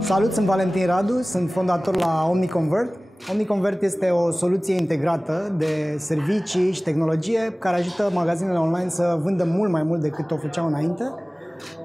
Salut, sunt Valentin Radu, sunt fondator la OmniConvert. OmniConvert este o soluție integrată de servicii și tehnologie care ajută magazinele online să vândă mult mai mult decât o făceau înainte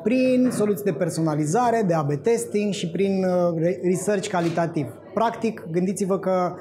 prin soluții de personalizare, de AB testing și prin uh, research calitativ. Practic, gândiți-vă că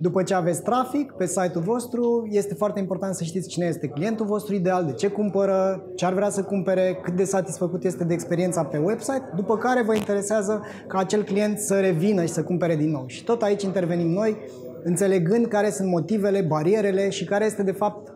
după ce aveți trafic pe site-ul vostru, este foarte important să știți cine este clientul vostru ideal, de ce cumpără, ce ar vrea să cumpere, cât de satisfăcut este de experiența pe website, după care vă interesează ca acel client să revină și să cumpere din nou. Și tot aici intervenim noi, înțelegând care sunt motivele, barierele și care este de fapt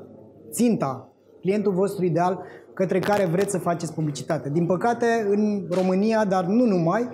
ținta, clientul vostru ideal către care vreți să faceți publicitate. Din păcate, în România, dar nu numai,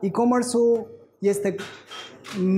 e-commerce-ul este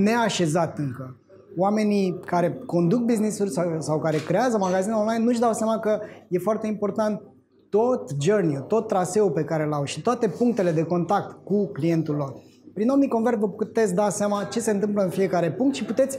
neașezat încă oamenii care conduc business-uri sau, sau care creează magazine online nu-și dau seama că e foarte important tot journey tot traseul pe care l-au și toate punctele de contact cu clientul lor. Prin OmniConvert vă puteți da seama ce se întâmplă în fiecare punct și puteți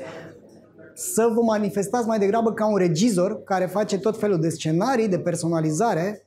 să vă manifestați mai degrabă ca un regizor care face tot felul de scenarii de personalizare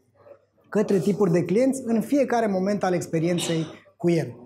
către tipuri de clienți în fiecare moment al experienței cu el.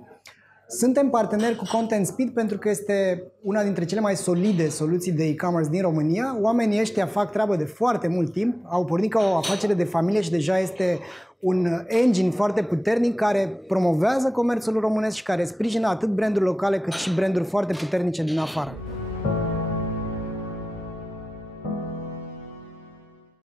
Suntem parteneri cu Content Speed pentru că este una dintre cele mai solide soluții de e-commerce din România. Oamenii ăștia fac treabă de foarte mult timp, au pornit ca o afacere de familie și deja este un engine foarte puternic care promovează comerțul românesc și care sprijină atât branduri locale cât și branduri foarte puternice din afară.